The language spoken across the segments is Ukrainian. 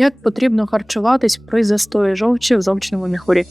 Як потрібно харчуватись при застої жовчі в жовчному міхурі?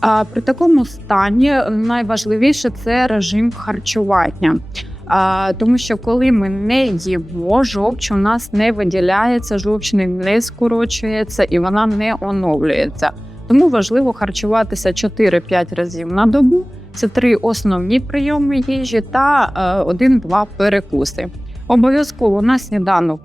А при такому стані найважливіше це режим харчування. А, тому що коли ми не їмо, жовч у нас не виділяється, жовч не- не скорочується і вона не оновлюється. Тому важливо харчуватися 4-5 разів на добу. Це три основні прийоми їжі та е, один-два перекуси. Обов'язково на сніданок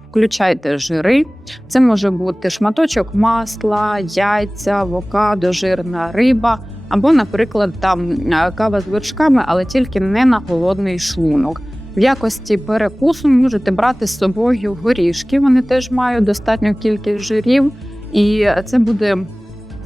включайте жири. Це може бути шматочок масла, яйця, авокадо, жирна риба, або, наприклад, там е, кава з вершками, але тільки не на голодний шлунок. В якості перекусу можете брати з собою горішки. Вони теж мають достатню кількість жирів, і це буде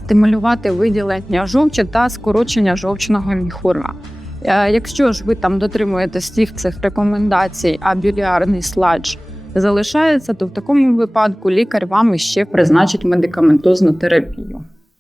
стимулювати виділення жовчі та скорочення жовчного міхура. Е, Якщо ж ви там дотримуєте всіх цих рекомендацій, а білярний сладж залишається, то в такому випадку лікар вам іще призначить медикаментозну терапію.